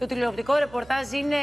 το τηλεοπτικό ρεπορτάζ είναι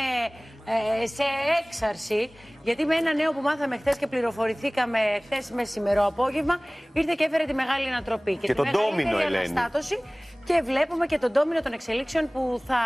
ε, σε έξαρση. Γιατί με ένα νέο που μάθαμε χθες και πληροφορηθήκαμε χθες μεσημερό απόγευμα, ήρθε και έφερε τη μεγάλη ανατροπή. Και, τον ντόμινο, Ελένη. Αναστάτωση και βλέπουμε και τον ντόμινο των εξελίξεων που θα,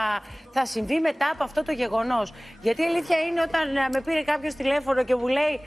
θα συμβεί μετά από αυτό το γεγονός. Γιατί η αλήθεια είναι όταν ε, με πήρε κάποιος τηλέφωνο και μου λέει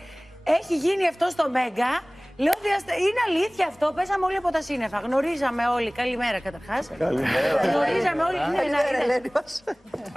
Έχει γίνει αυτό στο Μέγκα. Λέω, είναι αλήθεια αυτό. Πέσαμε όλοι από τα σύννεφα. Γνωρίζαμε όλοι. Καλημέρα καταρχάς. Καλημέρα. Γνωρίζαμε όλοι.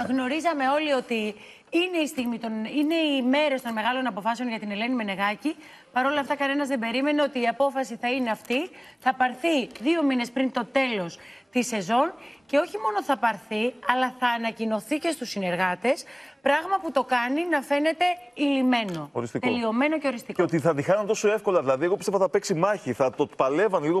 Γνωρίζαμε όλοι ότι είναι, η στιγμή των, είναι οι μέρες των μεγάλων αποφάσεων για την Ελένη Μενεγάκη. Παρ' όλα αυτά, κανένας δεν περίμενε ότι η απόφαση θα είναι αυτή. Θα πάρθει δύο μήνες πριν το τέλος της σεζόν και όχι μόνο θα πάρθει, αλλά θα ανακοινωθεί και στους συνεργάτες, πράγμα που το κάνει να φαίνεται ηλυμένο, Οριστικό. τελειωμένο και οριστικό. Και ότι θα διχάναν τόσο εύκολα. Δηλαδή, εγώ πιστεύω θα παίξει μάχη, θα το παλεύαν λίγο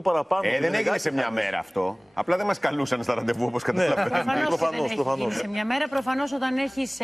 παραπάνω. Ε, δεν έγινε σε μια μέρα αυτό. Απλά δεν μας καλούσαν στα ραντεβού όπως καταλαβαίνετε. Προφανώς προφανώς, δεν έχει προφανώς. γίνει σε μια μέρα. Προφανώς όταν έχεις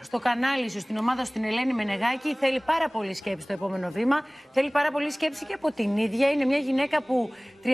στο κανάλι σου, στην ομάδα σου, την Ελένη Μενεγάκη, θέλει πάρα πολύ σκέψη το επόμενο βήμα. Θέλει πάρα πολύ σκέψη και από την ίδια. Είναι μια γυναίκα που 35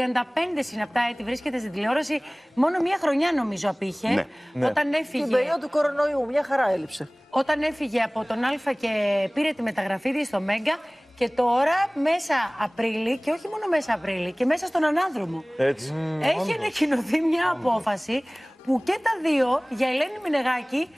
συναπτά έτη βρίσκεται στην τηλεόραση. Μόνο μια χρονιά νομίζω απήχε. Ναι, ναι. Όταν έφυγε. Την περίοδο του κορονοϊού, μια χαρά έλειψε. Όταν έφυγε από τον Α και πήρε τη μεταγραφή της στο Μέγκα και τώρα μέσα Απρίλη και όχι μόνο μέσα Απρίλη και μέσα στον ανάδρομο. Έτσι. Έχει ανακοινωθεί μια απόφαση που και τα δύο για Ελένη Μινεγάκη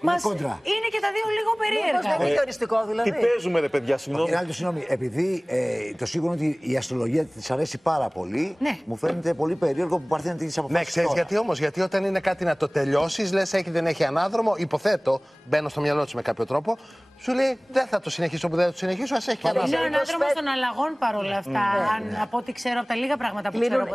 μας κόντρα. είναι και τα δύο λίγο Μήπως περίεργα. δεν είναι οριστικό δηλαδή. Τι παίζουμε, ρε παιδιά, συγγνώμη. Κύριε Άλτο, συγγνώμη, επειδή ε, το σίγουρο είναι ότι η αστρολογία της αρέσει πάρα πολύ, Ναι. μου φαίνεται πολύ περίεργο που παρθένετε τι αποφάσει. Ναι, ξέρεις γιατί όμως; Γιατί όταν είναι κάτι να το τελειώσεις, λες έχει δεν έχει ανάδρομο, υποθέτω, μπαίνω στο μυαλό της με κάποιο τρόπο, σου λέει δεν θα το συνεχίσω που δεν θα το συνεχίσω, ας έχει και Είναι ο ανάδρομο. ανάδρομο των αλλαγών παρόλα αυτά. Αν, από ό,τι ξέρω, από τα λίγα πράγματα που ξέρω από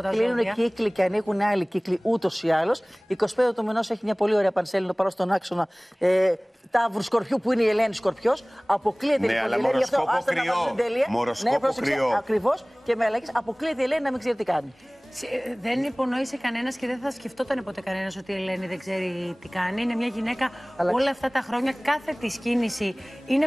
Κλείνουν, τα κλείνουν ζώδια. κύκλοι και ανοίγουν άλλοι κύκλοι ούτως ή άλλως. 25 του μηνό έχει μια πολύ ωραία πανσέλινο πάνω στον άξονα. Ε, Ταύρου Σκορπιού που είναι η Ελένη Σκορπιός. Αποκλείεται Ναι, λοιπόν αλλά η Ελένη. γι' αυτό μοροσκόπο άστα να κρυό. βάλουμε τελεία. Μοροσκόπο κρυό. Ακριβώς και με αλλαγές. Αποκλείεται η Ελένη να μην ξέρει τι κάνει. Σε- Δεν υπονοείσει κανένας και δεν θα σκεφτόταν ποτέ κανένας ότι η Ελένη δεν ξέρει τι κάνει. Είναι μια γυναίκα Αλλά- όλα αυτά τα χρόνια, κάθε της κίνηση είναι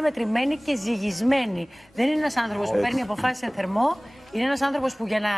μετρημένη και ζυγισμένη. Δεν είναι ένας άνθρωπος που παίρνει αποφάσεις εν θερμό. Είναι ένας άνθρωπος που για να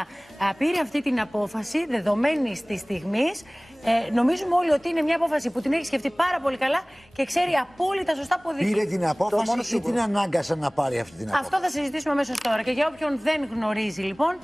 α, πήρε αυτή την απόφαση, δεδομένη της στιγμής, ε, νομίζουμε όλοι ότι είναι μια απόφαση που την έχει σκεφτεί πάρα πολύ καλά και ξέρει απόλυτα σωστά που οδηγεί. Πήρε την μόνο απόφαση ή σίγουρο. την ανάγκασαν να πάρει αυτή την απόφαση; Αυτό θα συζητήσουμε αμέσως τώρα. Και για όποιον δεν γνωρίζει, λοιπόν,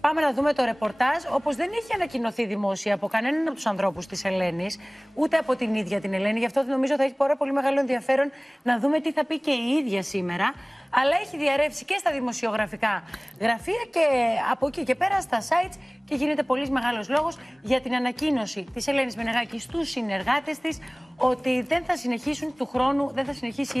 πάμε να δούμε το ρεπορτάζ. Όπως δεν έχει ανακοινωθεί δημόσια από κανέναν από τους ανθρώπους της Ελένης, ούτε από την ίδια την Ελένη. Γι' αυτό νομίζω θα έχει πάρα πολύ μεγάλο ενδιαφέρον να δούμε τι θα πει και η ίδια σήμερα. Αλλά έχει διαρρεύσει και στα δημοσιογραφικά γραφεία και από εκεί και πέρα στα sites και γίνεται πολύ μεγάλος λόγος για την ανακοίνωση της Ελένης Μενεγάκη στους συνεργάτες της ότι δεν θα συνεχίσουν του χρόνου, δεν θα συνεχίσει η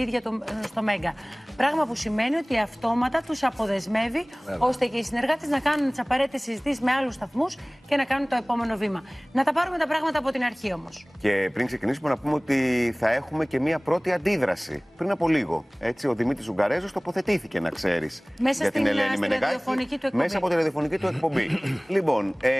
ίδια το, στο Μέγκα. Πράγμα που σημαίνει ότι αυτόματα τους αποδεσμεύει ώστε και οι συνεργάτες να κάνουν τις απαραίτητες συζητήσεις με άλλους σταθμούς και να κάνουν το επόμενο βήμα. Να τα πάρουμε τα πράγματα από την αρχή όμως. Και πριν ξεκινήσουμε, να πούμε ότι θα έχουμε και μία πρώτη αντίδραση. Πριν από λίγο. Έτσι, ο Δημήτρης Ουγγαρέζος τοποθετήθηκε, να ξέρεις. Μέσα στην, ε, στην ραδιοφωνική του εκπομπή. Μέσα από τη ραδιοφωνική του εκπομπή. λοιπόν, ε,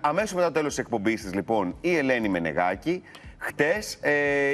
αμέσως μετά το τέλος της εκπομπής της, λοιπόν, η Ελένη Μενεγάκη χτες ε,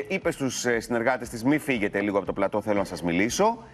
είπε στους συνεργάτες της: Μη φύγετε λίγο από το πλατό, θέλω να σας μιλήσω.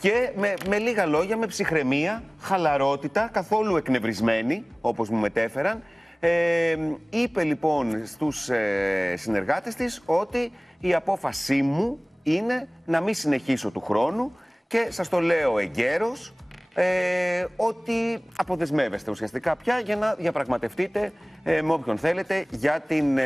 Και με, με λίγα λόγια, με ψυχραιμία, χαλαρότητα, καθόλου εκνευρισμένη, όπως μου μετέφεραν, ε, είπε λοιπόν στους ε, συνεργάτες της ότι η απόφασή μου είναι να μην συνεχίσω του χρόνου και σας το λέω εγκαίρως ε, ότι αποδεσμεύεστε ουσιαστικά πια για να διαπραγματευτείτε ε, με όποιον θέλετε για την ε,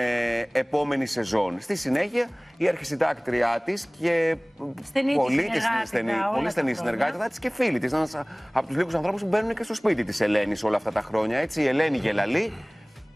επόμενη σεζόν. Στη συνέχεια η αρχισυντάκτριά της και Στενή της πολύ, της- συνεργάτηδα στενή, όλα πολύ τα στενή χρόνια. συνεργάτηδα της και φίλη της. Ένας από τους λίγους ανθρώπους που μπαίνουν και στο σπίτι της Ελένης όλα αυτά τα χρόνια. Έτσι, η Ελένη Γελαλή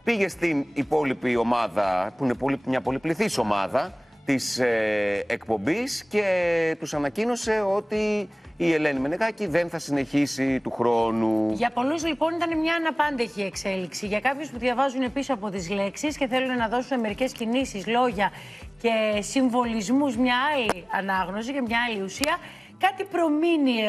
πήγε στην υπόλοιπη ομάδα, που είναι πολύ, μια πολυπληθής ομάδα της ε, εκπομπής και τους ανακοίνωσε ότι η Ελένη Μενεγάκη δεν θα συνεχίσει του χρόνου. Για πολλούς λοιπόν ήταν μια αναπάντεχη εξέλιξη. Για κάποιους που διαβάζουν πίσω από τις λέξεις και θέλουν να δώσουν μερικές κινήσεις, λόγια και συμβολισμούς, μια άλλη ανάγνωση και μια άλλη ουσία, κάτι προμείνει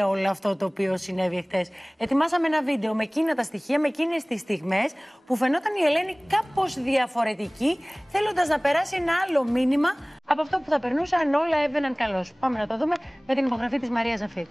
όλο αυτό το οποίο συνέβη χθες. Ετοιμάσαμε ένα βίντεο με εκείνα τα στοιχεία, με εκείνες τις στιγμές που φαινόταν η Ελένη κάπως διαφορετική, θέλοντας να περάσει ένα άλλο μήνυμα από αυτό που θα περνούσε αν όλα έβαιναν καλώς. Πάμε να το δούμε με την υπογραφή της Μαρίας Ζαφίρ.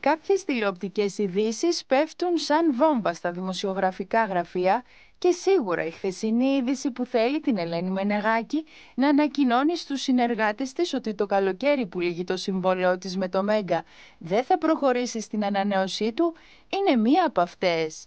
Κάποιες τηλεοπτικές ειδήσεις πέφτουν σαν βόμβα στα δημοσιογραφικά γραφεία και σίγουρα η χθεσινή είδηση που θέλει την Ελένη Μενεγάκη να ανακοινώνει στους συνεργάτες της ότι το καλοκαίρι που λύγει το συμβόλαιό της με το Μέγκα δεν θα προχωρήσει στην ανανέωσή του είναι μία από αυτές.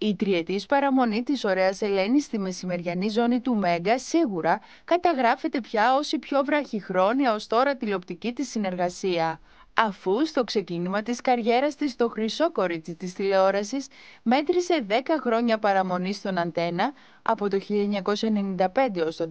Η τριετής παραμονή της ωραίας Ελένης στη μεσημεριανή ζώνη του Μέγκα σίγουρα καταγράφεται πια ως η πιο βραχυχρόνια ως τώρα τηλεοπτική της συνεργασία αφού στο ξεκίνημα της καριέρας της το χρυσό κορίτσι της τηλεόρασης μέτρησε 10 χρόνια παραμονή στον Αντένα από το 1995 ως το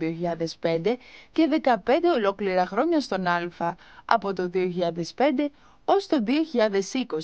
2005 και 15 ολόκληρα χρόνια στον Α από το 2005 ως το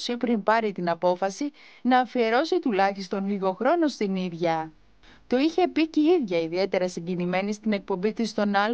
2020 πριν πάρει την απόφαση να αφιερώσει τουλάχιστον λίγο χρόνο στην ίδια. Το είχε πει και η ίδια ιδιαίτερα συγκινημένη στην εκπομπή της στον Α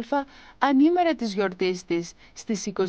ανήμερα της γιορτής της στις 21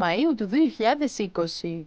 Μαΐου του 2020.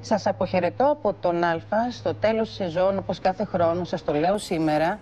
Σας αποχαιρετώ από τον Α στο τέλος της σεζόν όπως κάθε χρόνο σας το λέω σήμερα.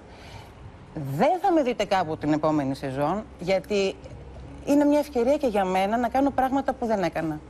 Δεν θα με δείτε κάπου την επόμενη σεζόν γιατί είναι μια ευκαιρία και για μένα να κάνω πράγματα που δεν έκανα.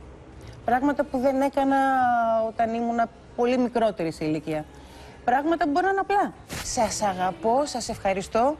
Πράγματα που δεν έκανα όταν ήμουν πολύ μικρότερη σε ηλικία πράγματα που μπορεί να είναι απλά. Σας αγαπώ, σας ευχαριστώ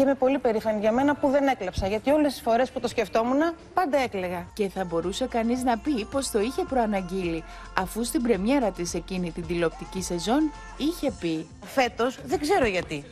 και είμαι πολύ περήφανη για μένα που δεν έκλαψα. Γιατί όλες τις φορές που το σκεφτόμουν, πάντα έκλαιγα. Και θα μπορούσε κανείς να πει πως το είχε προαναγγείλει, αφού στην πρεμιέρα της εκείνη την τηλεοπτική σεζόν είχε πει. Φέτος δεν ξέρω γιατί.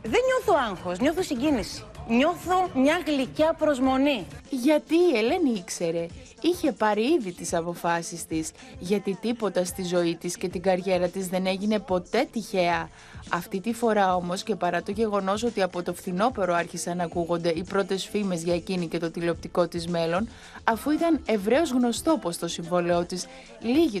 Δεν νιώθω άγχος, νιώθω συγκίνηση. Νιώθω μια γλυκιά προσμονή. Γιατί η Ελένη ήξερε; Είχε πάρει ήδη τις αποφάσεις της, γιατί τίποτα στη ζωή της και την καριέρα της δεν έγινε ποτέ τυχαία. Αυτή τη φορά όμως και παρά το γεγονός ότι από το φθινόπωρο άρχισαν να ακούγονται οι πρώτες φήμες για εκείνη και το τηλεοπτικό της μέλλον, αφού ήταν ευρέως γνωστό πως το συμβόλαιό της λύγει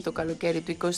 το καλοκαίρι του 24,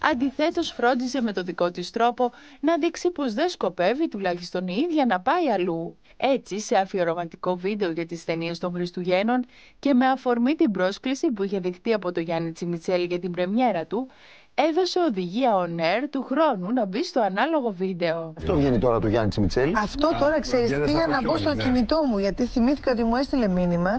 αντιθέτως φρόντιζε με το δικό της τρόπο να δείξει πως δεν σκοπεύει τουλάχιστον η ίδια να πάει αλλού. Έτσι, σε αφιερωματικό βίντεο για τις ταινίες των Χριστουγέννων και με αφορμή την πρόσκληση που είχε δεχτεί από το Γιάννη Τσιμιτσέλη για την πρεμιέρα του, έδωσε οδηγία on air του χρόνου να μπει στο ανάλογο βίντεο. Αυτό βγαίνει τώρα του Γιάννη Τσιμιτσέλη. Αυτό τώρα ξέρεις, πήγα να μπω στο κινητό μου γιατί θυμήθηκα ότι μου έστειλε μήνυμα.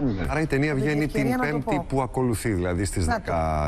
Ναι. Άρα η ταινία βγαίνει την Πέμπτη που ακολουθεί, δηλαδή στις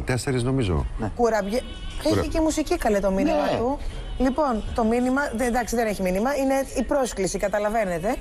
14 νομίζω. Ναι. Κουραμπιέ. Έχει και μουσική καλέ το μήνυμα ναι. του. Λοιπόν, το μήνυμα, εντάξει δεν έχει μήνυμα, είναι η πρόσκληση, καταλαβαίνετε.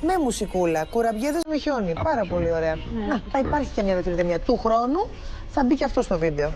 Με μουσικούλα, κουραμπιέδες με χιόνι. Πάρα πολύ ωραία. Να, θα υπάρχει και μια δεύτερη ταινία του χρόνου θα μπει και αυτό στο βίντεο.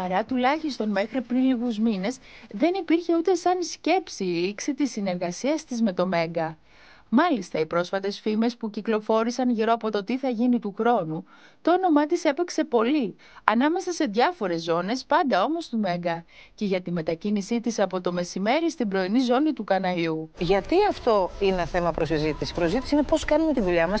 Άρα, τουλάχιστον μέχρι πριν λίγους μήνες, δεν υπήρχε ούτε σαν σκέψη η λήξη τη συνεργασίας της με το Μέγκα. Μάλιστα, οι πρόσφατες φήμες που κυκλοφόρησαν γύρω από το τι θα γίνει του χρόνου, το όνομά της έπαιξε πολύ, ανάμεσα σε διάφορες ζώνες, πάντα όμως του Μέγκα, και για τη μετακίνησή της από το μεσημέρι στην πρωινή ζώνη του Καναϊού. Γιατί αυτό είναι θέμα προσυζήτηση. Η προσυζήτηση είναι πώς κάνουμε τη δουλειά μας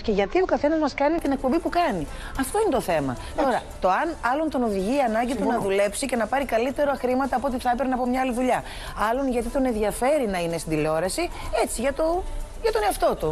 και γιατί ο καθένας μας κάνει την εκπομπή που κάνει. Αυτό είναι το θέμα. Τώρα, το αν άλλον τον οδηγεί η ανάγκη του να δουλέψει και να πάρει καλύτερα χρήματα από ό,τι θα έπαιρνε από μια άλλη δουλειά. Άλλον γιατί τον ενδιαφέρει να είναι στην τηλεόραση, έτσι για το για τον εαυτό του,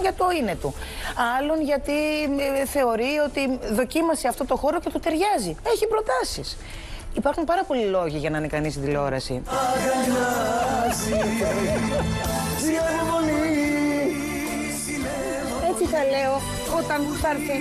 για το είναι του. Άλλον γιατί ε, θεωρεί ότι δοκίμασε αυτό το χώρο και του ταιριάζει. Έχει προτάσεις. Υπάρχουν πάρα πολλοί λόγοι για να είναι κανείς στην τηλεόραση. Έτσι θα λέω όταν θα έρθει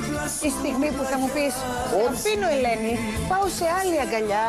η στιγμή που θα μου πεις Αφήνω Ελένη, πάω σε άλλη αγκαλιά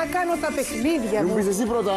να κάνω τα παιχνίδια μου. Μου πεις εσύ πρώτα,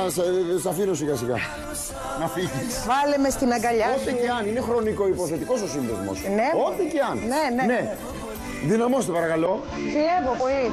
σε αφήνω σιγά σιγά. Να φύγεις. Βάλε μες στην αγκαλιά σου. Ό,τι και αν, είναι χρονικό υποθετικό ο σύνδεσμος. Ναι. Ό,τι και αν. Ναι, ναι. ναι. Δυναμώστε παρακαλώ. Ζηλεύω πολύ.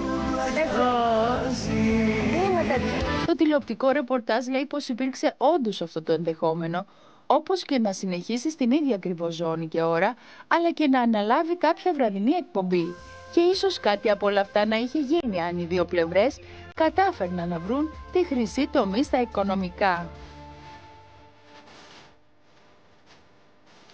Είμαι τέτοια. Το τηλεοπτικό ρεπορτάζ λέει πως υπήρξε όντως αυτό το ενδεχόμενο, όπως και να συνεχίσει στην ίδια ακριβώς ζώνη και ώρα, αλλά και να αναλάβει κάποια βραδινή εκπομπή. Και ίσως κάτι από όλα αυτά να είχε γίνει αν οι δύο πλευρές κατάφερναν να βρουν τη χρυσή τομή στα οικονομικά.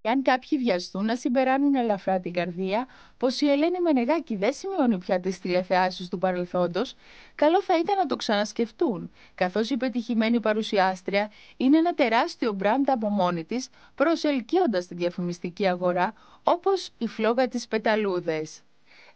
Και αν κάποιοι βιαστούν να συμπεράνουν ελαφρά την καρδία πως η Ελένη Μενεγάκη δεν σημειώνει πια τις τηλεθεάσεις του παρελθόντος, καλό θα ήταν να το ξανασκεφτούν, καθώς η πετυχημένη παρουσιάστρια είναι ένα τεράστιο μπραντ από μόνη της, προσελκύοντας τη διαφημιστική αγορά, όπως η φλόγα της πεταλούδες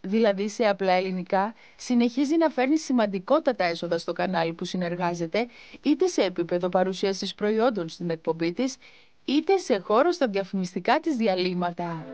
δηλαδή σε απλά ελληνικά, συνεχίζει να φέρνει σημαντικότατα έσοδα στο κανάλι που συνεργάζεται, είτε σε επίπεδο παρουσίασης προϊόντων στην εκπομπή της, είτε σε χώρο στα διαφημιστικά της διαλύματα.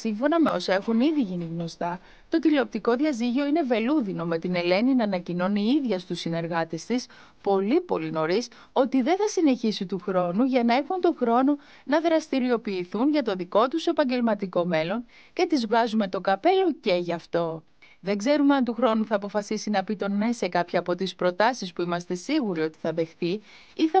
Σύμφωνα με όσα έχουν ήδη γίνει γνωστά, το τηλεοπτικό διαζύγιο είναι βελούδινο με την Ελένη να ανακοινώνει η ίδια στους συνεργάτες της πολύ πολύ νωρίς ότι δεν θα συνεχίσει του χρόνου για να έχουν τον χρόνο να δραστηριοποιηθούν για το δικό τους επαγγελματικό μέλλον και τις βγάζουμε το καπέλο και γι' αυτό. Δεν ξέρουμε αν του χρόνου θα αποφασίσει να πει τον ναι σε κάποια από τις προτάσεις που είμαστε σίγουροι ότι θα δεχθεί ή θα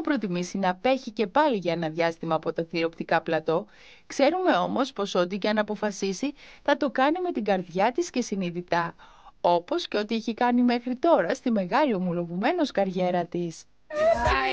προτιμήσει να απέχει και πάλι για ένα διάστημα από τα τηλεοπτικά πλατό. Ξέρουμε όμως πως ό,τι και αν αποφασίσει θα το κάνει με την καρδιά της και συνειδητά, όπως και ό,τι έχει κάνει μέχρι τώρα στη μεγάλη ομολογουμένως καριέρα της.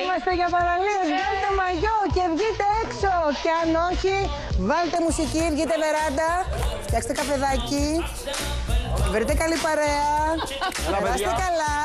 Είμαστε για παραλία, βγάλτε μαγιό και βγείτε έξω. Και αν όχι, βάλτε μουσική, βγείτε βεράντα, φτιάξτε καφεδάκι, βρείτε καλή παρέα, περάστε καλά,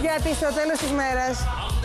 γιατί στο τέλος της μέρας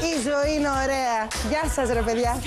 η ζωή είναι ωραία. Γεια σας ρε παιδιά.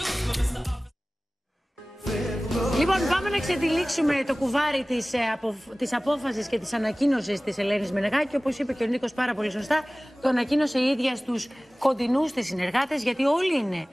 Λοιπόν, πάμε να ξετυλίξουμε το κουβάρι της ε, απο... της απόφασης και της ανακοίνωσης της Ελένης Μενεγάκη. Όπως είπε και ο Νίκος πάρα πολύ σωστά, το ανακοίνωσε η ίδια στους κοντινούς της συνεργάτες, γιατί όλοι είναι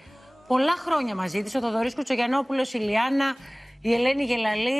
πολλά χρόνια μαζί της. Ο Θοδωρής Κουτσογιανόπουλο, η Λιάννα, η Ελένη Γελαλή.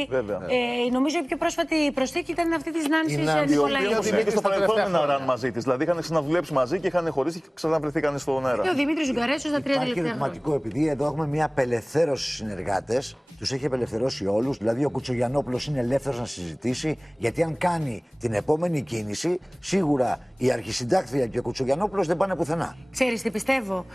Ε, νομίζω η πιο πρόσφατη προσθήκη ήταν αυτή της Νάνσης Νικολαίδη. Ο Δημήτρης στο παρελθόν ένα ραν μαζί της. Δηλαδή είχαν ξαναδουλέψει μαζί και είχαν χωρίσει και ξαναβρεθήκαν στον αέρα. Και ο Δημήτρης Ζουγκαρέσο στα τρία Υπάρχει τελευταία χρόνια. ερωτηματικό, επειδή εδώ έχουμε μια απελευθέρωση συνεργάτες, τους έχει απελευθερώσει όλους. Δηλαδή, ο Κουτσογιανόπουλος είναι ελεύθερος να συζητήσει, γιατί αν κάνει την επόμενη κίνηση, σίγουρα η αρχισυντάκτρια και ο Κουτσογιανόπουλος δεν πάνε πουθενά. Ξέρεις τι πιστεύω;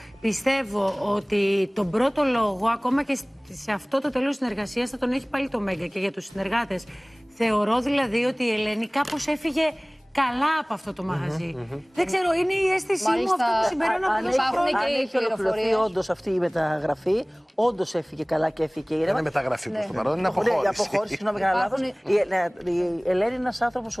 Πιστεύω ότι τον πρώτο λόγο, ακόμα και σε αυτό το τέλος συνεργασίας, θα τον έχει πάλι το Μέγκα και για τους συνεργάτες. Θεωρώ δηλαδή ότι η Ελένη κάπως έφυγε καλά από αυτό το μαγαζι Δεν ξέρω, είναι η αίσθησή μου Μάλιστα, αυτό που συμπεραίνω από αν το έχει- χρόνο. Αν έχει ολοκληρωθεί όντως αυτή η μεταγραφή, όντως έφυγε καλά και έφυγε και ήρεμα. Δεν είναι μεταγραφή προς το παρόν, είναι Ναι, αποχώρηση. αποχώρηση, συγγνώμη, έκανα λάθος. Η, ναι, η Ελένη είναι ένας άνθρωπος ο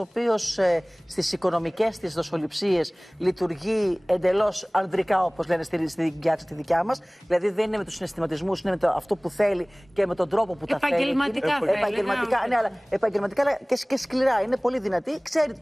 οποίος στις οικονομικές της δοσοληψίες λειτουργεί εντελώς ανδρικά, όπως λένε στη, στη δικιά της, τη δικιά μας. Δηλαδή δεν είναι με τους συναισθηματισμούς, είναι με το, αυτό που θέλει και με τον τρόπο που τα θέλει. Επαγγελματικά εκείνη. θα έλεγα, Επαγγελματικά, όχι. ναι, αλλά επαγγελματικά αλλά και, και σκληρά. Είναι πολύ δυνατή. Ξέρει,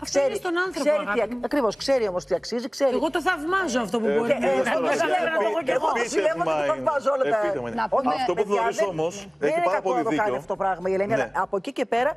ξέρει, είναι στον άνθρωπο, ξέρει αγάπη τι, μου. ακριβώς, ξέρει όμως τι αξίζει. Ξέρει. Εγώ το θαυμάζω αυτό που Ε, μπορεί Και, να ε, κάνει. θα το έλεγα να το πω και εγώ. Ζηλεύω ότι το βάζω όλα τα. Επίτευγμα είναι. Να πούμε, Αυτό που παιδιά, θεωρείς δεν- όμως, δεν έχει είναι πάρα κακό πολύ να το κάνει δίκιο. αυτό το πράγμα η Ελένη, Ναι. αλλά από εκεί και πέρα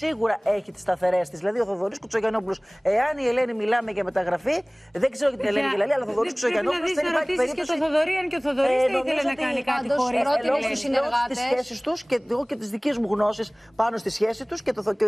σίγουρα έχει τις σταθερές της. Δηλαδή ο Θοδωρής Κουτσογιανόπουλος, εάν η Ελένη μιλάμε για μεταγραφή, δεν ξέρω για την Ελένη Γελαλή, αλλά ο Θοδωρής Πρέπει να Κουτσογιανόπουλος δεις δεν να υπάρχει ρωτήσεις και περίπτωση. τον Θοδωρή, αν και ο Θοδωρής Ε, θα ήθελε νομίζω να ότι κάνει κάτι πάντως χωρίς πρότεινε την στους Ελένη. συνεργάτες. Τι σχέσει τους και εγώ και τις δικές μου γνώσεις πάνω στη σχέση τους και, το, και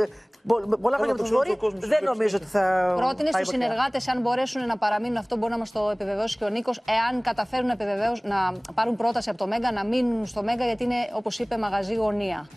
πο- πολλά χρόνια με τον το ξέρει Θοδωρή ο κόσμος, δεν το νομίζω ότι θα. Πρότεινε πάει στους μακριά. συνεργάτες, αν μπορέσουν να παραμείνουν, αυτό μπορεί να μας το επιβεβαιώσει και ο Νίκος, εάν καταφέρουν να, επιβεβαίωσουν- να πάρουν πρόταση από το Μέγκα να μείνουν στο Μέγκα, γιατί είναι, όπως είπε, μαγαζί γωνία.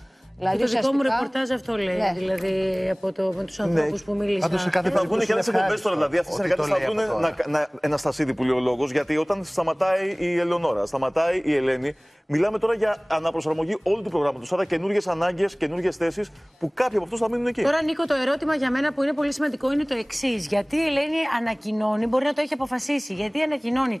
Δηλαδή, Και το δικό μου ουσιαστικά- ρεπορτάζ αυτό λέει, Ναι. δηλαδή από το, με τους ανθρώπους που μίλησα. Πάντως σε κάθε Και θα βγουν περίπτωση και άλλες είναι εκπομπές ευχάριστο τώρα. Δηλαδή, αυτοί οι ότι συνεργάτες το θα λέει βρουν από τώρα. να, να, ένα στασίδι που λέει ο λόγος. Γιατί όταν σταματάει η Ελεονόρα, σταματάει η Ελένη, μιλάμε τώρα για αναπροσαρμογή όλου του προγράμματος. Άρα καινούργιες ανάγκες, καινούργιες θέσεις που κάποιοι από αυτούς θα μείνουν εκεί. Τώρα, Νίκο, το ερώτημα για μένα που είναι πολύ σημαντικό είναι το εξής. Γιατί η Ελένη ανακοινώνει, μπορεί να το έχει αποφασίσει, γιατί ανακοινώνει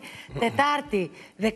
Τετάρτη 17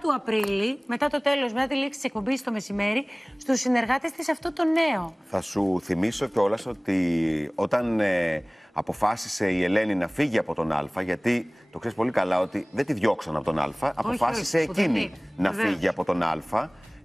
του Απρίλη, μετά το τέλος, μετά τη λήξη της εκπομπής το μεσημέρι, στους συνεργάτες της αυτό το νέο. Θα σου θυμίσω κιόλας ότι όταν ε, αποφάσισε η Ελένη να φύγει από τον Α, γιατί το ξέρεις πολύ καλά ότι δεν τη διώξαν από τον Α, αποφάσισε όχι, εκείνη σπουδαία. να Βεβαίως. φύγει από τον Α.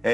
Ε,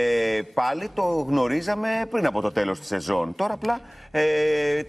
πάλι το γνωρίζαμε πριν από το τέλος της σεζόν. Τώρα απλά ε,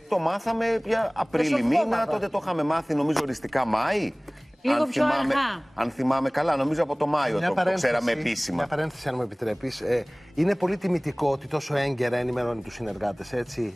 το μάθαμε πια Απρίλη Μεσοβδόμαδα. μήνα, τότε το είχαμε μάθει νομίζω οριστικά Μάη. Λίγο αν πιο θυμάμαι, αργά. αν θυμάμαι καλά, νομίζω από το Μάιο Μια το, το παρένθεση, ξέραμε επίσημα. Μια παρένθεση, αν μου επιτρέπεις. Ε, είναι πολύ τιμητικό ότι τόσο έγκαιρα ενημερώνει τους συνεργάτες.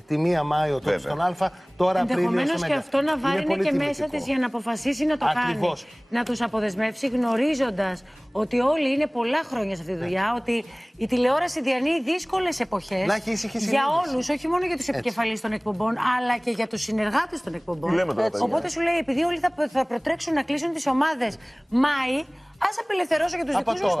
Τη μία Μάιο τότε Βέβαια. στον Α, τώρα Απρίλιο Ενδεχομένως στο και Μέγκα. αυτό να Είναι βάρινε πολύ και μέσα τιμητικό. της για να αποφασίσει να το Ακριβώς. κάνει. Να τους αποδεσμεύσει, γνωρίζοντας ότι όλοι είναι πολλά χρόνια σε αυτή τη δουλειά, ότι η τηλεόραση διανύει δύσκολες εποχές. Να έχει ήσυχη Για συνείδηση. όλους, όχι μόνο για τους επικεφαλεί των εκπομπών, αλλά και για τους συνεργάτες των εκπομπών. Τι λέμε τώρα, παιδιά; Οπότε σου λέει, επειδή όλοι θα, θα προτρέξουν να κλείσουν τις ομάδες Μάη, ας απελευθερώσω και τους Από δικούς μου τώρα.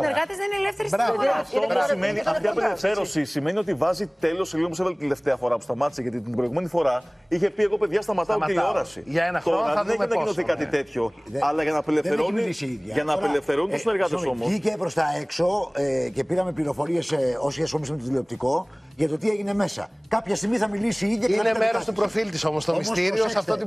συνεργάτες να είναι ελεύθεροι στην Μπράβο. αγορά. Αυτό όμως τώρα σημαίνει, είναι αυτή η κοντά. απελευθέρωση σημαίνει ότι βάζει τέλος σε λίγο όπω έβαλε τη τελευταία φορά που σταμάτησε. Γιατί την προηγούμενη φορά είχε πει: Εγώ, παιδιά, σταματάω Σταματάω. τηλεόραση. Για ένα χρόνο Τώρα θα δεν έχει δούμε ανακοινωθεί πόσο, κάτι ναι. τέτοιο. Δεν- Αλλά για να δεν έχει απελευθερώνει, μιλήσει η ίδια. για να Τώρα, απελευθερώνουν τους ε, συνεργάτες sorry, όμως. Βγήκε προς τα έξω ε, και πήραμε πληροφορίες όσοι ασχολούνται με το τηλεοπτικό για το τι έγινε μέσα. Κάποια στιγμή θα μιλήσει η ίδια και θα Είναι πει τα μέρος δικά του της. προφίλ της όμως το Όμως μυστήριο. Σε προσέξτε. αυτό την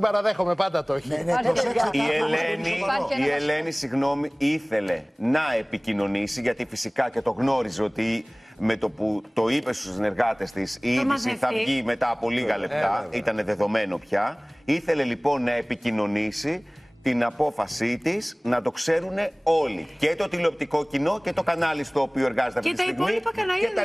παραδέχομαι πάντα το έχει. Ναι, ναι, Πάρτε, προσέξτε. παιδιά. Η θα- θα μας Ελένη, πει Υπάρχει η ένας- Ελένη, συγγνώμη, ήθελε να επικοινωνήσει γιατί φυσικά και το γνώριζε ότι με το που το είπε στους συνεργάτες της, η είδηση μαζευτεί. θα βγει μετά από λίγα λεπτά. Ήταν δεδομένο πια. Ήθελε λοιπόν να επικοινωνήσει την απόφασή της να το ξέρουν όλοι. Και το τηλεοπτικό κοινό και το κανάλι στο οποίο εργάζεται αυτή Και τη τα στιγμή. υπόλοιπα κανάλια Και τα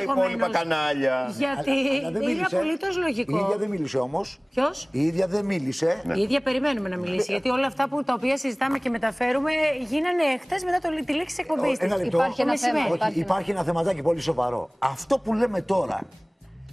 υπόλοιπα ενδεχομένως. κανάλια. Γιατί Αλλά δεν είναι μίλησε. απολύτως Η λογικό. ίδια δεν μίλησε όμως. Ποιος; Η ίδια δεν μίλησε. Ναι. Η ίδια περιμένουμε να μιλήσει. Γιατί όλα αυτά που, τα οποία συζητάμε και μεταφέρουμε γίνανε χτε μετά το, τη λήξη της εκπομπής. Ένα λεπτό. Υπάρχει ένα θέμα, Όχι, υπάρχει ένα υπάρχει ένα θεματάκι πολύ σοβαρό. Αυτό που λέμε τώρα,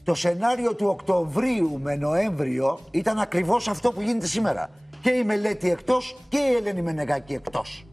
το σενάριο του Οκτωβρίου με Νοέμβριο ήταν ακριβώς αυτό που γίνεται σήμερα. Και η μελέτη εκτός και η Ελένη Μενεγάκη εκτός.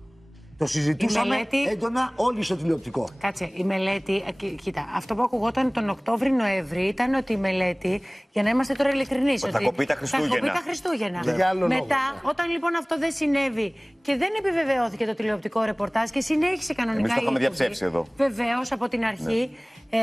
Το συζητούσαμε μελέτη- έντονα όλοι στο τηλεοπτικό. Κάτσε, η μελέτη. ε, κοι- Κοίτα, αυτό που ακουγόταν τον Οκτώβρη-Νοέμβρη ήταν ότι η μελέτη, για να είμαστε τώρα ειλικρινείς. θα κοπεί τα Χριστούγεννα. Θα κοπεί τα Χριστούγεννα. Και για άλλο λόγο. Μετά, όταν λοιπόν αυτό δεν συνέβη και δεν επιβεβαιώθηκε το τηλεοπτικό ρεπορτάζ και συνέχισε κανονικά. Εμείς το η είχαμε εκπομπή, διαψεύσει εδώ. Βεβαίως από την αρχή. Ε,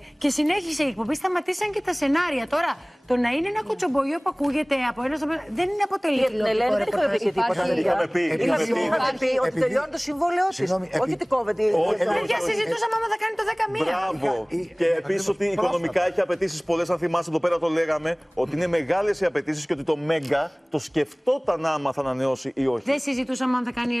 και συνέχισε η εκπομπή, σταματήσαν και τα σενάρια. Τώρα, το να είναι ένα κοτσομπολιό που ακούγεται από ένα στο δεν είναι αποτελεί Για την τηλεοπτικό Ελένη δεν είχαμε πει και ρεπορτάζ. τίποτα. Υπάρχει- παιδιά. Είχαμε πει, Είχαμε είχαμε πει, πει. είχαμε πει ότι Επειδή- τελειώνει το συμβόλαιό της. Συγγνώμη, Όχι επει- ότι κόβεται. Όχι, Ε, Παιδιά, ε, συζητούσαμε άμα θα κάνει το 10 Μπράβο. Είχα- Και είχα- επίσης ακριβώς ότι πρόσφατα. οικονομικά έχει απαιτήσεις πολλές. Αν θυμάστε, εδώ πέρα το λέγαμε ότι είναι μεγάλες οι απαιτήσεις και ότι το Μέγκα το σκεφτόταν άμα θα ανανεώσει ή όχι. Δεν συζητούσαμε αν θα κάνει η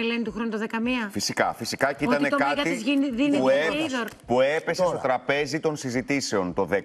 Ελένη του χρόνου το 10 Φυσικά, φυσικά και Ότι ήταν το Μέγα κάτι της γίνει- δίνει που, μια έ- είδωρ. που έπεσε Τώρα. στο τραπέζι των συζητήσεων το 11.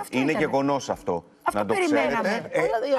Αυτό είναι ήταν. γεγονός αυτό. Αυτό να το περιμέναμε. ξέρετε.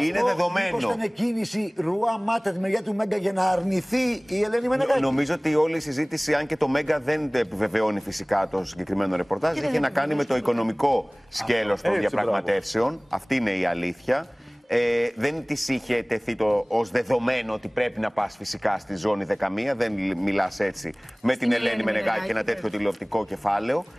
Ε, είναι αυτό δεδομένο. Μήπως ήταν κίνηση ρουά μάτα τη μεριά του Μέγκα για να αρνηθεί η Ελένη Νο- Μενεγάκη; Νομίζω ότι όλη η συζήτηση, αν και το Μέγκα δεν το επιβεβαιώνει φυσικά το συγκεκριμένο ρεπορτάζ, δεν είχε να κάνει με το οικονομικό σκέλος των Έτσι, διαπραγματεύσεων. Αυτή είναι η αλήθεια. Ε, δεν της είχε τεθεί το ως δεδομένο ότι πρέπει να πας φυσικά στη ζώνη 11. Δεν μιλάς έτσι με την Ελένη Ελένη Μενεγάκη Μενεγάκη, και ένα τέτοιο βέβαια. τηλεοπτικό κεφάλαιο.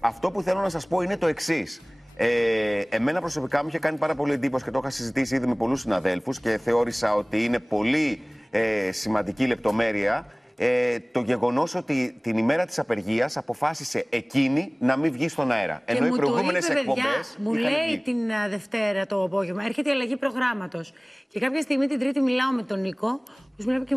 Αυτό που θέλω να σας πω είναι το εξής. Ε, εμένα προσωπικά μου είχε κάνει πάρα πολύ εντύπωση και το είχα συζητήσει ήδη με πολλούς συναδέλφους και θεώρησα ότι είναι πολύ ε, σημαντική λεπτομέρεια ε, το γεγονός ότι την ημέρα της απεργίας αποφάσισε εκείνη να μην βγει στον αέρα. Και Ενώ οι μου το προηγούμενες είπε, παιδιά, εκπομπές. μου λέει την α, Δευτέρα το απόγευμα, έρχεται η αλλαγή προγράμματος. Και κάποια στιγμή την Τρίτη μιλάω με τον Νίκο, που μιλάει και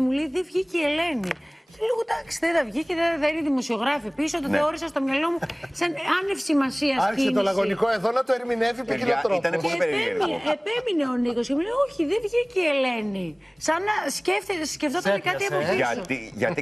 μου λέει: Δεν βγήκε η Ελένη. Και λέω: Εντάξει, δεν θα βγει και δεν θα είναι δημοσιογράφη πίσω. Το Ναι. θεώρησα στο μυαλό μου σαν άνευ σημασίας Άρχισε το λαγωνικό εδώ να το ερμηνεύει με Παιδιά, κοινό τρόπο. ήτανε πολύ Και περίεργο. επέμεινε, επέμεινε ο Νίκος και μου λέει: Όχι, δεν βγήκε η Ελένη. Σαν να σκέφτε, σκεφτόταν Σε κάτι από έπιασε, πίσω. Γιατί, γιατί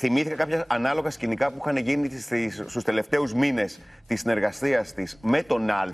θυμήθηκα κάποια ανάλογα σκηνικά που είχαν γίνει στις- στους τελευταίους μήνες της συνεργασίας της με τον Α,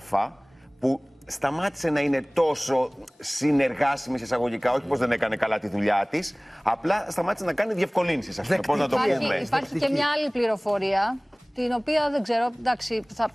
που σταμάτησε να είναι τόσο συνεργάσιμη σε εισαγωγικά, όχι πως δεν έκανε καλά τη δουλειά της, απλά σταμάτησε να κάνει διευκολύνσεις, ας πούμε, πώς να το Υπάρχει, πούμε. υπάρχει και μια άλλη πληροφορία, την οποία δεν ξέρω, εντάξει, θα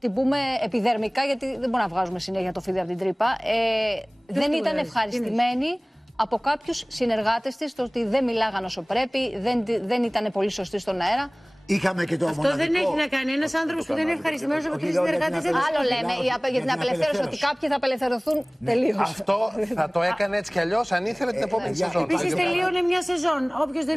την πούμε επιδερμικά, γιατί δεν μπορούμε να βγάζουμε συνέχεια το φίδι από την τρύπα. Ε, δεν το ήταν λες. ευχαριστημένοι από κάποιους συνεργάτες της, το ότι δεν μιλάγαν όσο πρέπει, δεν, δεν ήταν πολύ σωστοί στον αέρα. Είχαμε και το Αυτό μοναδικό. δεν έχει να κάνει. Ένας άνθρωπος που δεν είναι ευχαριστημένος από Όχι, τι λέω για συνεργάτε την δεν απελευθέρωση. Άλλο μιλάω λέμε η απε- για την απελευθέρωση, ότι κάποιοι θα απελευθερωθούν τελείως. Αυτό θα το έκανε έτσι κι αλλιώς αν ήθελε την επόμενη παιδιά, σεζόν. Επίσης τελείωνε μια σεζόν. Όποιος δεν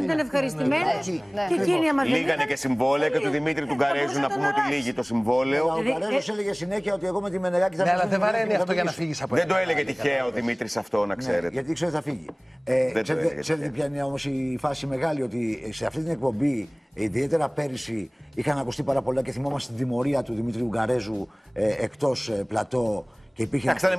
ήταν ευχαριστημένος ναι. και εκείνη άμα δεν Λίγανε ήταν, και συμβόλαια και του Δημήτρη του θα Γκαρέζου μπορούσε να να πούμε τον ότι αράσει. λύγει το συμβόλαιο. Ο Δηλαδή, Καρέζο ε, έλεγε συνέχεια ότι εγώ με τη Μενεγάκη θα Ναι, αλλά βρω δεν στη βαραίνει Μενεγάκη, αυτό θα για να μιλήσω. φύγεις από Δεν το εδώ. έλεγε τυχαία ο Δημήτρης αυτό, να Ναι, ξέρετε. γιατί ήξερε ότι θα φύγει. Ε, το ξέρετε, έλεγε ξέρετε τυχαία. ποια είναι όμως η φάση μεγάλη, ότι σε αυτή την εκπομπή, ιδιαίτερα πέρυσι, είχαν ακουστεί πάρα πολλά και θυμόμαστε την τιμωρία του Δημήτρη Ουγγαρέζου ε, εκτός πλατό. Και υπήρχε Εντάξει, ήταν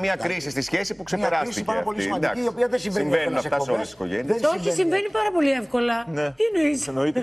μια ένα- κρίση στη σχέση που Μια ξεπεράστηκε. κρίση πάρα πολύ αυτή. σημαντική, Εντάξει. η οποία δεν συμβαίνει Συμβαίνουν εύκολα σε αυτά σε όλες εκπομπές. τις οικογένειες. Δεν Όχι, συμβαίνει πάρα πολύ εύκολα. Ναι. Τι εννοείς; Εννοείται.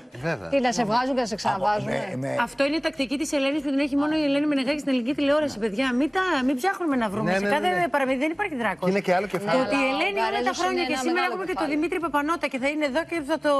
Τι να σε βγάζουν και να σε ξαναβάζουν. με- με- Αυτό είναι η τακτική της Ελένης που την έχει μόνο η Ελένη Μενεγάκη στην ελληνική τηλεόραση, παιδιά. Μην, τα, μην ψάχνουμε να βρούμε. Ναι, Σε ναι, κάθε ναι, ναι. παραμύθι δεν υπάρχει δράκος. Και είναι και άλλο Το κεφάλαιο. ότι η Αλλά ο Ελένη όλα τα Γαρέζος χρόνια είναι και ένα σήμερα μεγάλο έχουμε και τον κεφάλαιο. Δημήτρη Παπανότα και θα είναι εδώ και θα το,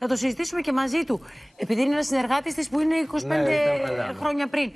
θα το συζητήσουμε και μαζί του. Επειδή είναι ένας συνεργάτης της που είναι 25 Ναι, ήταν παλιά, ναι. χρόνια πριν.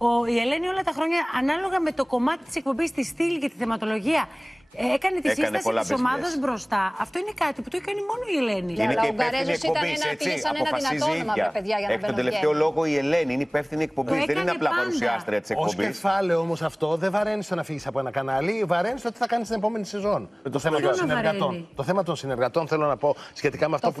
Ο, η Ελένη όλα τα χρόνια, ανάλογα με το κομμάτι της εκπομπής, τη στήλη και τη θεματολογία, ε, έκανε τη Έκανε σύσταση πολλά τη business. ομάδα μπροστά. Αυτό είναι κάτι που το έκανε μόνο η Ελένη. Είναι αλλά και ο υπεύθυνη Γκαρέζος ήταν εκπομπή, ένα- έτσι. πήγε σαν ένα Αποφασίζει δυνατό όνομα, ίδια. βρε παιδιά, για να Εκ τον μπαίνουν τελευταίο βγαίνουν. λόγο η Ελένη είναι υπεύθυνη εκπομπή. Δεν έκανε είναι απλά πάντα. παρουσιάστρια τη Ω εκπομπή. κεφάλαιο όμω αυτό δεν βαραίνει στο να φύγει από ένα κανάλι, βαραίνει στο τι θα κάνει την επόμενη σεζόν. το θέμα Ποιο των να συνεργατών. βαραίνει? Το θέμα των συνεργατών θέλω να πω σχετικά με αυτό που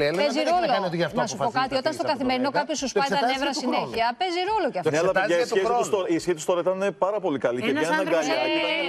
λέει. Ελένα, Παίζει δεν έχει να ρόλο. κάνει ότι γι' αυτό Να σου πω αποφασίζει κάτι, να όταν φύγεις στο από το καθημερινό Μέγκα. κάποιο σου Το σπάει τα εξετάζει νεύρα και του χρόνου. συνέχεια, παίζει ρόλο κι αυτό. Ναι, αλλά εξετάζει παιδιά, η για σχέση, του τους χρόνου. τώρα, η σχέση τους τώρα ήταν πάρα πολύ καλή και Ένα βγαίνανε άνθρωπο αγκαλιά. σαν και η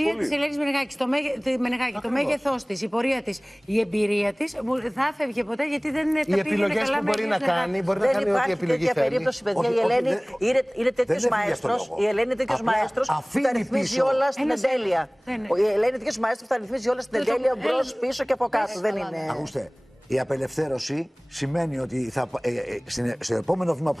ήταν Ελένη χαρά. Μενεγάκη. Ισορροπημένη. Οι αξίε πολύ. τη Ελένη Μενεγάκη, το, μέγε, τη Μενεγάκη, το μέγεθός της, η πορεία της, η εμπειρία της, θα έφευγε ποτέ γιατί δεν είναι Οι επιλογές που μπορεί να κάνει, μπορεί να Δεν κάνει ό,τι υπάρχει επιλογή τέτοια θέλει. περίπτωση, παιδιά. Όχι, η όχι, Ελένη δεν- είναι, είναι τέτοιος δεν έφυγε μαέστρος. αυτό λόγο. Η Ελένη είναι τέτοιος Απλά μαέστρος που αφήνει τα ρυθμίζει πίσω. όλα στην Ένας- εντέλεια. Ναι, ναι. Η Ελένη είναι τέτοιος μαέστρος που τα ρυθμίζει όλα στην Το- το- εντέλεια, μπρος, έλα- πίσω και από κάτω. Δεν καλά, είναι. Ακούστε, η απελευθέρωση σημαίνει ότι θα, ε, ε, στην- στο επόμενο βήμα που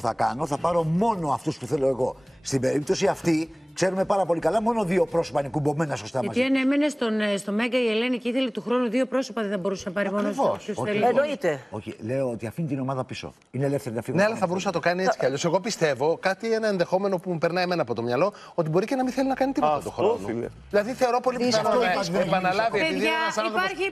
θα κάνω θα πάρω μόνο αυτούς που θέλω εγώ. Στην περίπτωση αυτή, ξέρουμε πάρα πολύ καλά, μόνο δύο πρόσωπα είναι κουμπωμένα σωστά Γιατί μαζί. αν έμενε στον, ε, στο Μέγκα η Ελένη και ήθελε του χρόνου δύο πρόσωπα, δεν θα μπορούσε να πάρει μόνος Ακριβώς. του Όχι. θέλει. Εννοείται. Όχι, λέω ότι αφήνει την ομάδα πίσω. Είναι ελεύθερη να φύγει. Ναι, αλλά θα μπορούσε να το κάνει έτσι κι αλλιώς. Εγώ πιστεύω κάτι, ένα ενδεχόμενο που μου περνάει εμένα από το μυαλό, ότι μπορεί και να μην θέλει να κάνει τίποτα Αυτό, το χρόνο. φίλε. Δηλαδή θεωρώ πολύ πιθανό Αυτό να είπα, δεν επαναλάβει επειδή Παιδιά, είναι ένας άνθρωπος υπάρχει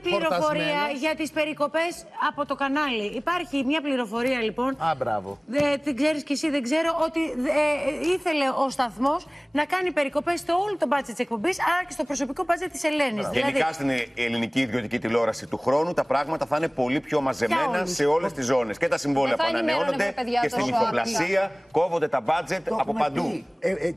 πληροφορία χορτασμένος. για τις περικοπές από το κανάλι. Υπάρχει μια πληροφορία λοιπόν. Α, μπράβο. Δεν την ξέρεις κι εσύ, δεν ξέρω, ότι ε, ήθελε ο σταθμός να κάνει περικοπές στο όλο το μπάτζετ της εκπομπής, αλλά και στο προσωπικό μπάτζετ της Ελένης. Γενικά στην ελληνική ιδιωτική τηλεόραση του χρόνου τα πράγματα θα είναι πολύ πιο μαζεμένα όλους. σε όλες τις ζώνες. Και τα συμβόλαια Δεν που θα ενημερώνε, ανανεώνονται παιδιά, και στην τόσο ηχοπλασία κόβονται τα μπάτζετ Το από έχουμε παντού. πει. Ε, ε,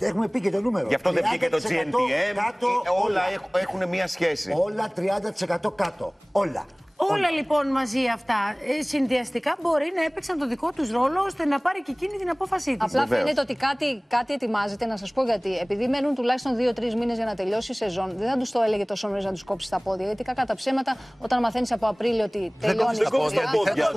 έχουμε πει και το νούμερο. Γι' αυτό δεν βγήκε το 30% GNTM. κάτω, ε, όλα έχ- έχουν μία σχέση. Όλα 30% κάτω. Όλα. Όλα λοιπόν μαζί αυτά ε, συνδυαστικά μπορεί να έπαιξαν το δικό τους ρόλο ώστε να πάρει και εκείνη την απόφασή της. Απλά Βεβαίως. φαίνεται ότι κάτι, κάτι ετοιμάζεται. Να σας πω γιατί. Επειδή μένουν τουλάχιστον 2-3 μήνες για να τελειώσει η σεζόν, δεν θα τους το έλεγε τόσο νωρίς να τους κόψει τα πόδια. Γιατί κακά τα ψέματα, όταν μαθαίνεις από Απρίλιο ότι τελειώνει κόβεις η τα κόβεις τα πόδια. πόδια. Δεν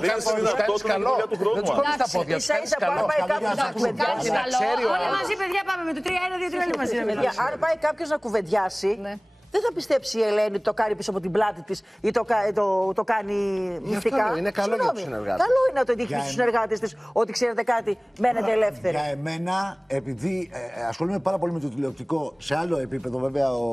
δεν τους είναι κάνεις δυνατόν καλό. την δουλειά του χρόνου, Δεν τους κόβεις τα Εντάξει, πόδια, τους ίσα κάνεις ίσα καλό. πάει πάει Καλά, κάποιο για να να κουβεντιάσει. Κάνεις να καλό. ξέρει ο Όλοι άλλος. μαζί, παιδιά, πάμε με το 3, 1, 2, 3, όλοι μαζί. Παιδιά, αν πάει κάποιος να κουβεντιάσει, Ναι. Δεν θα πιστέψει η Ελένη ότι το κάνει πίσω από την πλάτη της ή το, κα- το, το κάνει μυστικά; λέω, είναι καλό για Συγγνώμη. τους συνεργάτες. Καλό είναι να το δείχνει Για στους εμένα. συνεργάτες της ότι ξέρετε κάτι, μένετε ελεύθεροι. Για εμένα, επειδή ε, ε, ασχολούμαι πάρα πολύ με το τηλεοπτικό, σε άλλο επίπεδο βέβαια ο,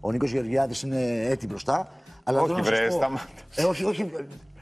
ο Νίκος Γεωργιάδης είναι έτη μπροστά. Αλλά Όχι, θέλω να σας βρε, πω- σταμάτα. Ε, όχι, όχι,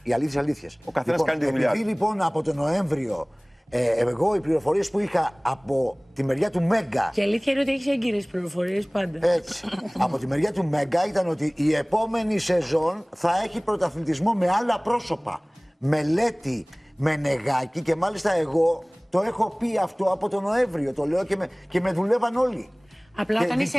οι αλήθειες αλήθειες. Ο καθένας κάνει τη δουλειά Επειδή του. λοιπόν από τον Νοέμβριο, ε, εγώ οι πληροφορίες που είχα από τη μεριά του Μέγκα, Και η αλήθεια είναι ότι έχεις έγκυρες πληροφορίες πάντα. έτσι, από τη μεριά του Μέγκα ήταν ότι η επόμενη σεζόν θα έχει πρωταθλητισμό με άλλα πρόσωπα. Μελέτη, με νεγάκι και μάλιστα εγώ το έχω πει αυτό από τον Νοέμβριο. Το λέω και με, και με δουλεύαν όλοι. Απλά Και όταν είσαι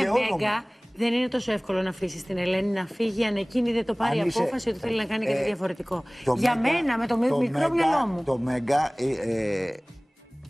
δικαιώνομαι. Μέγα, δεν είναι τόσο εύκολο να αφήσεις την Ελένη να φύγει αν εκείνη δεν το πάρει Αν είσαι- απόφαση ότι θέλει να κάνει κάτι ε, διαφορετικό. Το Για Μέγκα- μένα, με το, το μικρό Μέγκα- μυαλό μου. Το Μέγκα ε, ε,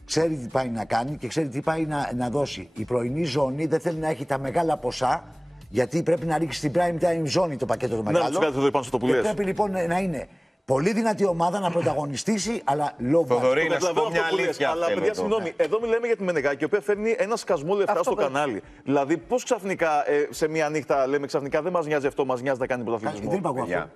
ξέρει τι πάει να κάνει και ξέρει τι πάει να, να δώσει. Η πρωινή ζώνη δεν θέλει να έχει τα μεγάλα ποσά, γιατί πρέπει να ρίξει στην prime time ζώνη το πακέτο το μεγάλο. τους κάθεται εδώ πάνω στο που και λες. πρέπει λοιπόν να είναι πολύ δυνατή ομάδα να πρωταγωνιστήσει, αλλά low budget. Θοδωρή, Το να σου πω καταλαβαίνω μια αυτό που λες, αλήθεια. Αλλά θέλω παιδιά, εδώ. συγγνώμη, εδώ μιλάμε για τη Μενεγάκη, η οποία φέρνει ένα σκασμό λεφτά Αυτό στο πρέπει. κανάλι. Δηλαδή, πώς ξαφνικά ε, σε μία νύχτα λέμε ξαφνικά δεν μας νοιάζει αυτό, μας νοιάζει να κάνει Κάτι- πρωταθλητισμό. Δεν είπα εγώ Παιδιά, αυτό.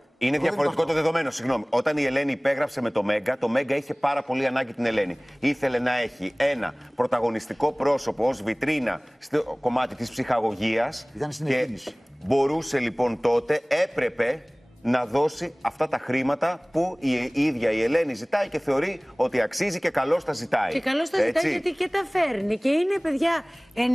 Είναι Εγώ δεν διαφορετικό είπα το δεδομένο. Συγγνώμη. Όταν η Ελένη υπέγραψε με το Μέγκα, το Μέγκα είχε πάρα πολύ ανάγκη την Ελένη. Ήθελε να έχει ένα πρωταγωνιστικό πρόσωπο ως βιτρίνα στο κομμάτι της ψυχαγωγίας. Ήταν στην και εκκίνηση. μπορούσε λοιπόν τότε, έπρεπε να δώσει αυτά τα χρήματα που η ίδια η Ελένη ζητάει και θεωρεί ότι αξίζει και καλώς τα ζητάει. Και καλώς τα ζητάει Έτσι. γιατί και τα φέρνει. Και είναι, παιδιά, εν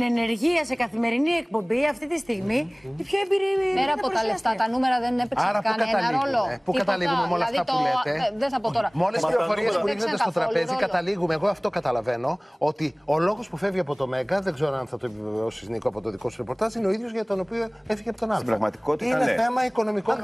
ενεργεία σε καθημερινή εκπομπή αυτή τη στιγμή η πιο εμπειρή. Πέρα από τα λεφτά, τα νούμερα δεν έπαιξαν Άρα πού κανένα καταλήγουμε, ρόλο. ε; Πού Τίποτα. καταλήγουμε με όλα αυτά Δηλαδή που το- λέτε; ε, Δεν θα πω τώρα. Με όλε τι Μα τα πληροφορίε νούμερα που δεν δίνονται παίξαν στο καθόλου τραπέζι, ρόλο. καταλήγουμε. Εγώ αυτό καταλαβαίνω. Ότι ο λόγος που φεύγει από το Μέγκα, δεν ξέρω αν θα το επιβεβαιώσει Νίκο από το δικό σου ρεπορτάζ, είναι ο ίδιος για τον οποίο έφυγε από τον Αλφα. Στην πραγματικότητα, Είναι ναι. θέμα οικονομικών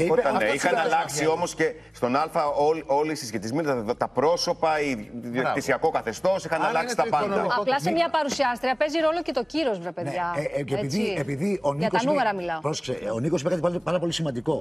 Ακριβώς. Στην διαφορών. πραγματικότητα, Και είπε- ναι. αυτό Είχαν συμπέρασμα αλλάξει βγαίνει. όμως και στον Α όλοι, όλοι οι συσχετισμοί, τα, τα πρόσωπα, η διεκτησιακό καθεστώς, είχαν Άρα αλλάξει είναι τα το πάντα. οικονομικό. Απλά σε μια παρουσιάστρια παίζει ρόλο και το κύρος, βρε Ναι, παιδιά. ε, ε, και επειδή, Έτσι. επειδή ο Για Νίκος τα νούμερα είπε- μιλάω. Πρόσεξε, ο Νίκος είπε κάτι πάρα, πάρα πολύ σημαντικό.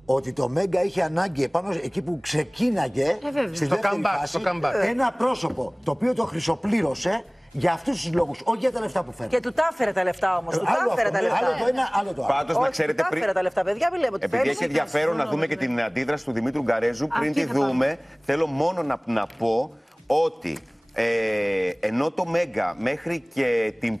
Ότι το Μέγκα είχε ανάγκη επάνω εκεί που ξεκίναγε βέβαια. στη Στο δεύτερη comeback, φάση, στο comeback. ένα πρόσωπο το οποίο το χρυσοπλήρωσε για αυτούς τους λόγους, όχι για τα λεφτά που φέρνει. Και του τα έφερε τα λεφτά όμως. Ε, Του τα άλλο έφερε αυτό, τα ναι, λεφτά. άλλο το ένα, άλλο το άλλο. Πάντως, να Όχι, ξέρετε του τα πριν. έφερε τα λεφτά, παιδιά. Μιλάμε ότι Επειδή φέρνει. έχει ενδιαφέρον να δούμε και την αντίδραση του Δημήτρου Γκαρέζου, πριν εκεί τη θα πάμε. δούμε, θέλω μόνο να, να πω ότι ε, ενώ το Μέγκα μέχρι και την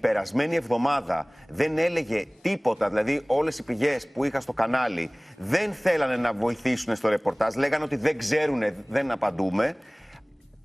περασμένη εβδομάδα δεν έλεγε τίποτα, δηλαδή όλες οι πηγές που είχα στο κανάλι δεν θέλανε να βοηθήσουν στο ρεπορτάζ, λέγανε ότι δεν ξέρουν, δεν απαντούμε.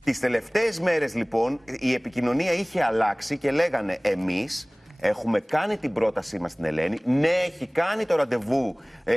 Τις τελευταίες μέρες λοιπόν η επικοινωνία είχε αλλάξει και λέγανε εμείς έχουμε κάνει την πρότασή μας στην Ελένη, ναι έχει κάνει το ραντεβού ε,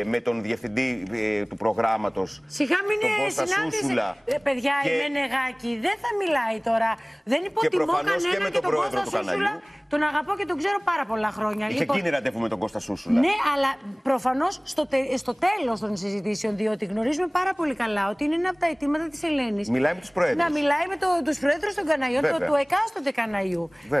με τον διευθυντή ε, του προγράμματος Σιγά μην τον είναι Κώστα συνάντηση. Σούσουλα. Ε, παιδιά, Και- η Μενεγάκη δεν θα μιλάει τώρα. Δεν υποτιμώ προφανώς και κανένα με και τον τον πρόεδρο Κώστα του Σούσουλα καναλιού. Τον αγαπώ και τον ξέρω πάρα πολλά χρόνια. Είχε Λοιπόν, εκείνη ραντεβού με τον Κώστα Σούσουλα. ναι, αλλά προφανώς στο, τε, στο τέλος των συζητήσεων, διότι γνωρίζουμε πάρα πολύ καλά ότι είναι ένα από τα αιτήματα της Ελένης. Μιλάει με τους προέδρους. Να μιλάει με το, τους προέδρους των καναλιών, το, Βέβαια. του εκάστοτε καναλιού. Βέβαια.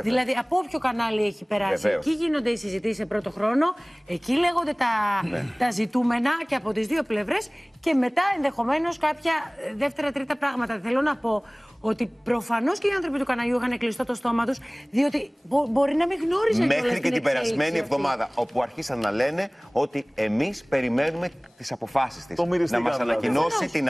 Δηλαδή, από όποιο κανάλι έχει περάσει. Βεβαίως. Εκεί γίνονται οι συζητήσεις σε πρώτο χρόνο, εκεί λέγονται τα, Ναι. τα ζητούμενα και από τις δύο πλευρές και μετά ενδεχομένως κάποια ε, δεύτερα-τρίτα πράγματα. Θέλω να πω ότι προφανώς και οι άνθρωποι του καναλιού είχαν κλειστό το στόμα τους, διότι μπο- μπορεί να μην γνώριζαν κιόλας Μέχρι και την εξέλιξη περασμένη αυτή. εβδομάδα, όπου άρχισαν να λένε ότι εμείς περιμένουμε τις αποφάσεις της. Το Να μυριστήκαν, μας δηλαδή. ανακοινώσει Προφανώς. την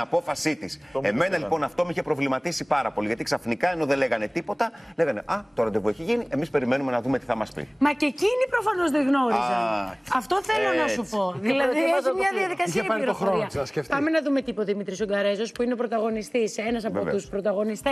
απόφασή της. Εμένα μυριστήκαν. λοιπόν αυτό με είχε προβληματίσει πάρα πολύ. Γιατί ξαφνικά ενώ δεν λέγανε τίποτα, λέγανε Α, το ραντεβού έχει γίνει. Εμείς περιμένουμε να δούμε τι θα μας πει. Μα και εκείνοι προφανώς δεν γνώριζαν. Α, Αυτό θέλω να σου έτσι. πω. Δηλαδή προετοιμάζαν έχει μια το κλίμα. διαδικασία Είχε πάρει το χρόνο πληροφορία. της να σκεφτεί. Πάμε να δούμε τι είπε ο Δημήτρης Ογκαρέζο, που είναι ο πρωταγωνιστής, ένας από Βεβαίως. τους πρωταγωνιστές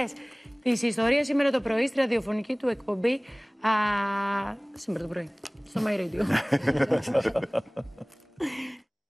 της ιστορίας σήμερα το πρωί στη ραδιοφωνική του εκπομπή. Α, σήμερα το πρωί. Στο My Radio.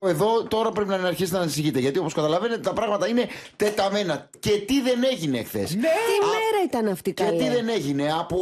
Εδώ τώρα πρέπει να αρχίσετε να ανησυχείτε. Γιατί όπως καταλαβαίνετε τα πράγματα είναι τεταμένα. Και τι δεν έγινε χθες. Τι μέρα ήταν αυτή Και καλέ. τι δεν έγινε. Από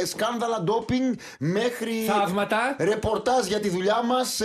ε, σκάνδαλα ντόπινγκ μέχρι. Θαύματα. Ρεπορτάζ για τη δουλειά μας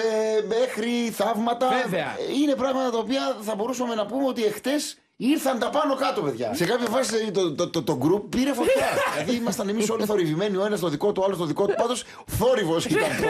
μέχρι θαύματα. Βέβαια. Ε, Είναι πράγματα τα οποία θα μπορούσαμε να πούμε ότι εχθές ήρθαν τα πάνω κάτω, παιδιά. Σε κάποια φάση το, το, το, το group πήρε φωτιά. δηλαδή ήμασταν εμείς όλοι θορυβημένοι, ο ένας στο δικό του, ο άλλος στο δικό του. Πάντως θόρυβος ήταν το.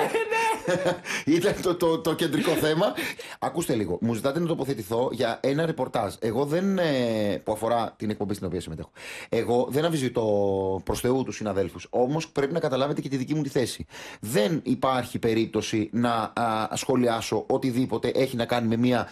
ήταν το, το, το κεντρικό θέμα. Ακούστε λίγο. Μου ζητάτε να τοποθετηθώ για ένα ρεπορτάζ. Εγώ δεν. ε, που αφορά την εκπομπή στην οποία συμμετέχω. Εγώ δεν αμφισβητώ προς Θεού τους συναδέλφους. Όμως πρέπει να καταλάβετε και τη δική μου τη θέση. Δεν υπάρχει περίπτωση να α, σχολιάσω οτιδήποτε έχει να κάνει με μια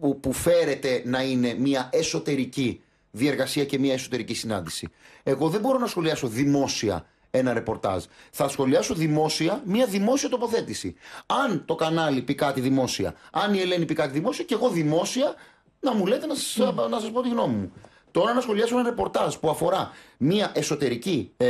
που, που φέρεται να είναι μια εσωτερική διεργασία και μια εσωτερική συνάντηση. Εγώ δεν μπορώ να σχολιάσω δημόσια ένα ρεπορτάζ. Θα σχολιάσω δημόσια μια δημόσια τοποθέτηση. Αν το κανάλι πει κάτι δημόσια, αν η Ελένη πει κάτι δημόσια και εγώ δημόσια να μου λέτε να σας, να σας πω τη γνώμη μου. Τώρα να σχολιάσω ένα ρεπορτάζ που αφορά μια εσωτερική ε,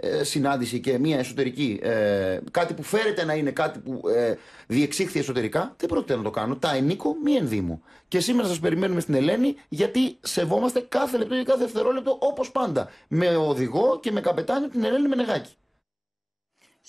ε, συνάντηση και μια εσωτερική. Ε, κάτι που φέρεται να είναι κάτι που ε, διεξήχθη εσωτερικά, δεν πρόκειται να το κάνω. Τα ενίκω μη ενδύμου. Και σήμερα σας περιμένουμε στην Ελένη, γιατί σεβόμαστε κάθε λεπτό και κάθε δευτερόλεπτο όπως πάντα. Με οδηγό και με καπετάνιο την Ελένη Μενεγάκη.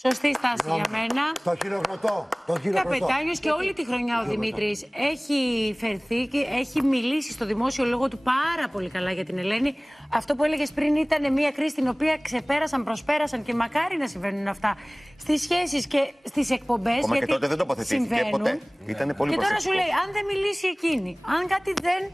Σωστή στάση για μένα. Το χειροκροτώ. Το χειροκροτώ. Καπετάνιος και όλη τη χρονιά ο Δημήτρης έχει φερθεί και έχει μιλήσει στο δημόσιο λόγο του πάρα πολύ καλά για την Ελένη. Αυτό που έλεγες πριν ήταν μια κρίση την οποία ξεπέρασαν, προσπέρασαν και μακάρι να συμβαίνουν αυτά στις σχέσεις και στις εκπομπές. Ακόμα και τότε δεν τοποθετήθηκε ποτέ. Ήταν πολύ Και τώρα σου προσεκτικό. λέει, αν δεν μιλήσει εκείνη, αν κάτι δεν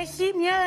έχει μια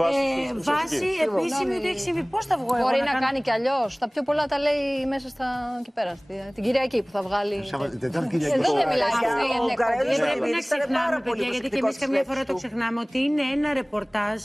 Βάση ε, ουσιαστική. βάση επίσημη ότι έχει συμβεί. Πώς θα βγω εγώ Μπορεί να να, κάνω- κάνει κι αλλιώς. Τα πιο πολλά τα λέει μέσα στα. εκεί πέρα. στη- την Κυριακή που θα βγάλει. Σαββα- Τετάρτη Κυριακή. Εδώ δεν μιλάει Ο στην Γκαρέλης εκπομπή. Δεν Δημήτρης πρέπει να ήταν πάρα ξεχνάμε, πολύ παιδιά, γιατί και προσεκτικός εμείς καμιά στις φορά το λέξεις του. ξεχνάμε, ότι είναι ένα ρεπορτάζ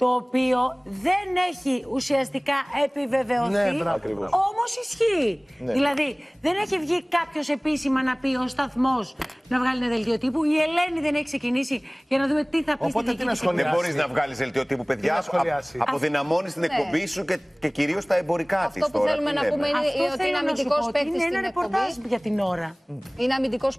το οποίο δεν έχει ουσιαστικά επιβεβαιωθεί. Ναι, μπράβο. Ακριβώς. Όμως ισχύει. Ναι. Δηλαδή, δεν έχει βγει κάποιος επίσημα να πει ο σταθμός να βγάλει ένα δελτίο τύπου. Η Ελένη δεν έχει ξεκινήσει για να δούμε τι θα πει Οπότε στη τι να δική της σχολιάσει; Δεν μπορείς να βγάλεις δελτίο τύπου, παιδιά. να Α- σχολιάσει. Αποδυναμώνεις την Ναι. εκπομπή σου και, και κυρίως τα εμπορικά της. Αυτό που θέλουμε να πούμε είναι Αυτό ότι θέλω είναι να σου αμυντικός πω, ότι παίκτη Είναι στην ένα ρεπορτάζ εκπομπή. για την ώρα. Είναι αμυντικός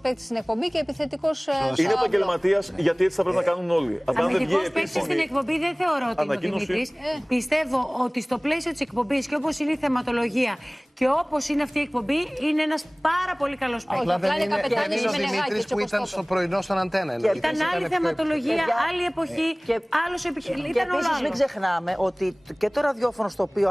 παίκτης στην εκπομπή και επιθετικός. Είναι επαγγελματίας γιατί έτσι θα πρέπει να κάνουν όλοι. Απλά αν δεν βγει Αμυντικό παίκτης στην επίσημη. εκπομπή δεν θεωρώ ότι είναι ο Ανακοίνωση. Δημήτρη. Πιστεύω ότι στο πλαίσιο της εκπομπής και όπως είναι η θεματολογία και όπως είναι αυτή η εκπομπή, είναι ένας πάρα πολύ καλός παίκτης. Απλά δεν απλά είναι είναι, καπετάνιος δεν είναι ο Μενεγάκης, Δημήτρη που όπως ήταν το στο είπε. πρωινό στον αντένα. εννοείται. Ήταν άλλη πιο- θεματολογία, Παιδιά, άλλη εποχή, και- άλλος επι... Και Ήταν όλο επίση άλλο. μην ξεχνάμε ότι και το ραδιόφωνο στο οποίο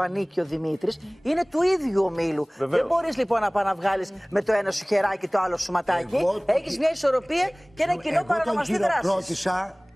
ανήκει ο Δημήτρης είναι του ίδιου ομίλου. Βεβαίως. Δεν μπορείς λοιπόν να πάει να βγάλεις με το ένα σου χεράκι το άλλο σου ματάκι. Εγώ το- Έχεις μια ισορροπία και ένα κοινό Εγώ τον παρανομαστή δράσης.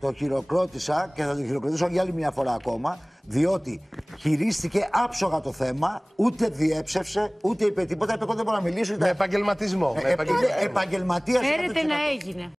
Χειροκρότησα, το χειροκρότησα και θα τον χειροκροτήσω για άλλη μια φορά ακόμα, διότι χειρίστηκε άψογα το θέμα, ούτε διέψευσε, ούτε είπε τίποτα, είπε εγώ δεν μπορώ να μιλήσω. Με επαγγελματισμό. με επαγγελματισμό. Επαγγελματίας. Φέρεται να έγινε.